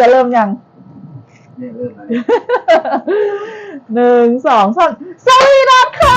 จะเริ่มยัง เนี่ยเริ่มแล้วหนึ่งสองสามสวีดัสค่ะ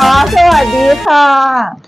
อ๋อสวัสดีค่ะ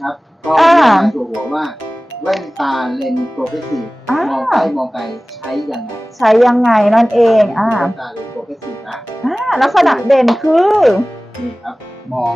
ครับ ก็อ่ามีมาตัวหัวว่าแว่นตาเลนส์โปรเฟสซีฟอ่ามมองใกล้มองไกลใช้ยังไงใช้ยังไงนั่นเองอ่าแว่นตาเลนส์โปรเฟสซีฟนะอ่าลักษณะเด่นคือนี่ครับมอง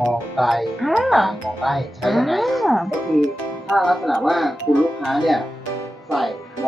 มองไกลอ่ากลางมองใกล้ใช้ยังไง อ่าก็คือถ้าลักษณะว่าคุณลูกค้าเนี่ยใส่ม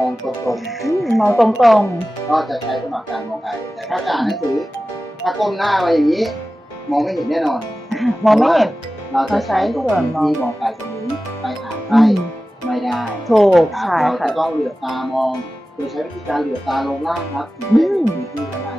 องตรงอืมมองตรงๆ ก็จะใช้สำหรับการมองไกลแต่ถ้าจะอ่านหนังสือ ถ้าก้มหน้ามาอย่างนี้ มองไม่เห็นแน่นอน ๆ มองไม่เห็น เราจะใช้ตรงเราใช้ส่วนมองที่มองไกลตรงนี้ไปอ่านอืใกล้มไม่ได้ถูกครับใช่เราค่ะ จะต้องเหลือบตามอง โดยใช้วิธีการเหลือบตาลงล่างครับถึงจะเห็นพื้นที่ข้างล่าง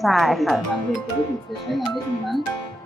ใช่ค่ะ การเรียนโปรติจะใช้งานได้ดีนั้น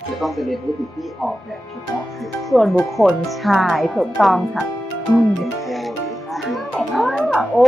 จะต้องเป็นเรียนโปรติที่ออกแบบเฉพาะจุดส่วนบุคคลใช่ถูกต้องค่ะ อืม เป็นโคหรือค่าเรียนของหน้าแว่น โอ้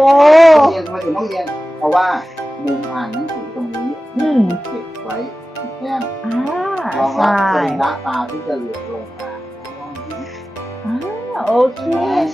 ต้องเรียนทำไมถึงต้องเรียน เพราะว่ามุมอ่านหนังสือตรงนี้อืมเก็บไว้ติดแก้มอ่ารองรับใช่สรีระตาที่จะเหลือบลงมาอ่าโอเค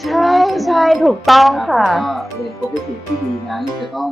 ใช่ใช่ถูกต้องค่ะ แล้วก็เรียนโปรติที่ดีนั้นจะต้อง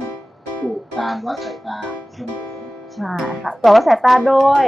ถูกการวัดสายตาเสมอใช่ค่ะตัวว่าสายตาโดย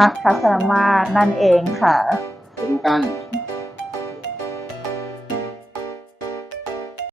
นักทัศนมาตรนั่นเองค่ะ ไปดูกัน